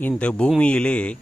இந்த பூமியிலே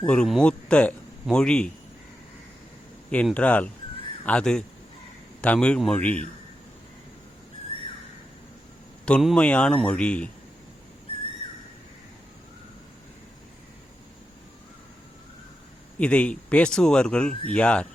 ஒரு மூத்த மொழி என்றால் அது தமிழ் மொழி. தொன்மையான மொழி. இதை பேசுபவர்கள் யார்?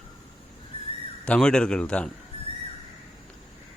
தமிழர்கள்தான்.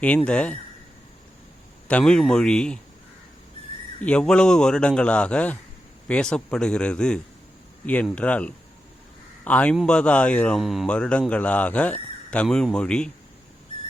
இந்த தமிழ் மொழி எவ்வளவு வருடங்களாக பேசப்படுகிறது என்றால் ஐம்பதாயிரம் வருடங்களாக தமிழ்மொழி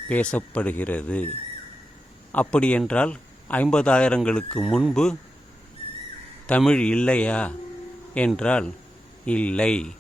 பேசப்படுகிறது. அப்படி என்றால் ஐம்பதாயிரங்களுக்கு முன்பு தமிழ் இல்லையா என்றால் இல்லை.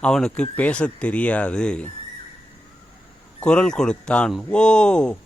அவனுக்கு பேசத் தெரியாது. குரல் கொடுத்தான் ஓ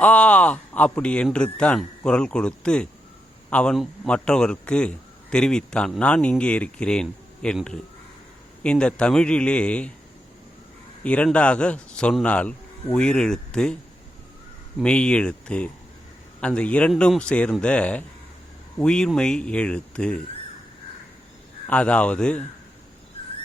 ஆ அப்படி என்று தான் குரல் கொடுத்து அவன் மற்றவருக்கு தெரிவித்தான். நான் இங்கே இருக்கிறேன் என்று. இந்த தமிழிலே இரண்டாக சொன்னால் உயிரெழுத்து மெய்யெழுத்து. அந்த இரண்டும் சேர்ந்த உயிர்மை எழுத்து. அதாவது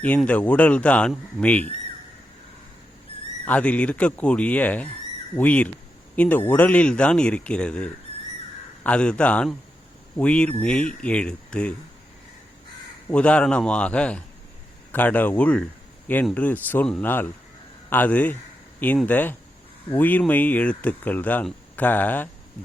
இந்த உடல்தான் மெய். அதில் இருக்கக்கூடிய உயிர் இந்த உடலில்தான் இருக்கிறது. அதுதான் உயிர் மெய் எழுத்து. உதாரணமாக கடவுள் என்று சொன்னால் அது இந்த உயிர்மெய் எழுத்துக்கள் தான் க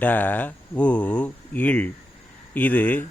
ட உ இல். இது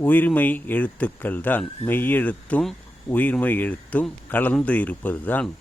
உயிர்மெய் எழுத்துக்கள் தான் மெய்யெழுத்தும் உயிர்மெய் எழுத்தும் கலந்து இருப்பது தான்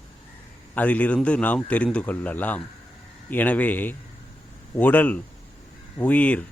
அதிலிருந்து நாம் தெரிந்து கொள்ளலாம். எனவே உடல் உயிர்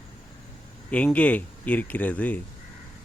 எங்கே இருக்கிறது?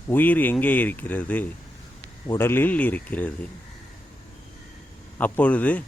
உயிர் எங்கே இருக்கிறது? உடலில் இருக்கிறது. அப்பொழுது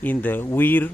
இந்த உயிர்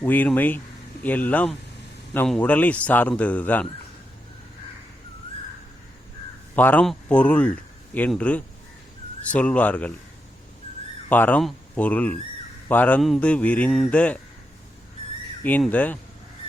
உயிர்மை எல்லாம் நம் உடலை சார்ந்தது தான் பரம்பொருள் என்று சொல்வார்கள். பரம்பொருள் பரந்து விரிந்த இந்த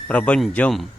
பிரபஞ்சம்.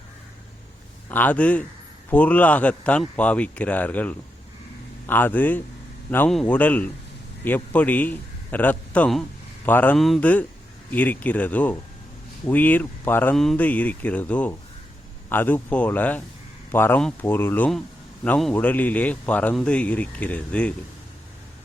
அது பொருளாகத்தான் பாவிக்கிறார்கள். அது நம் உடல் எப்படி இரத்தம் பறந்து இருக்கிறதோ உயிர் பறந்து இருக்கிறதோ அதுபோல பரம்பொருளும் நம் உடலிலே பறந்து இருக்கிறது.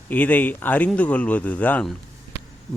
இதை அறிந்து கொள்வதுதான்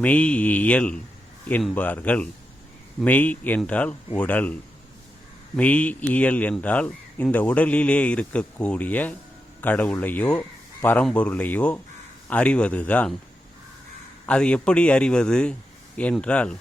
மெய்யியல் என்பார்கள். மெய் என்றால் உடல். மெய்யியல் என்றால் இந்த உடலிலே இருக்கக்கூடிய கடவுளையோ பரம்பொருளையோ அறிவதுதான். அது எப்படி அறிவது என்றால்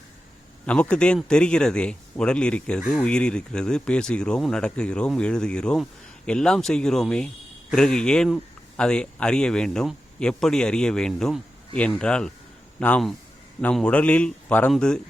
நமக்கு தேன் தெரிகிறதே. உடல் இருக்கிறது உயிர் இருக்கிறது பேசுகிறோம் நடக்குகிறோம் எழுதுகிறோம் எல்லாம் செய்கிறோமே. பிறகு ஏன் அதை அறிய வேண்டும்? எப்படி அறிய வேண்டும்? என்றால் நாம் நம் உடலில் பறந்து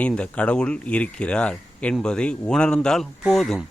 இந்த கடவுள் இருக்கிறார் என்பதை உணர்ந்தால் போதும்.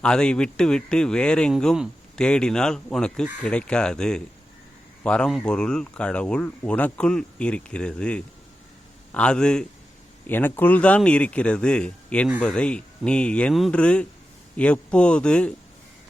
அதை விட்டுவிட்டு வேறெங்கும் தேடினால் உனக்கு கிடைக்காது. பரம்பொருள் கடவுள் உனக்குள் இருக்கிறது. அது எனக்குள் தான் இருக்கிறது என்பதை நீ என்று எப்போது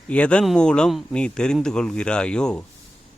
எதன் மூலம் நீ தெரிந்து கொள்கிறாயோ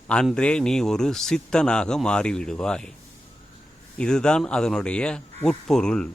அன்றே நீ ஒரு சித்தனாக மாறிவிடுவாய். இதுதான் அதனுடைய உட்பொருள்.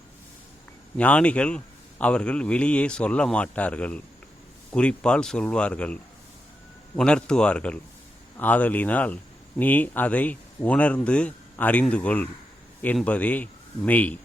ஞானிகள் அவர்கள் வெளியே சொல்ல மாட்டார்கள். குறிப்பால் சொல்வார்கள். உணர்த்துவார்கள். ஆதலினால் நீ அதை உணர்ந்து அறிந்து கொள் என்பதே மெய்.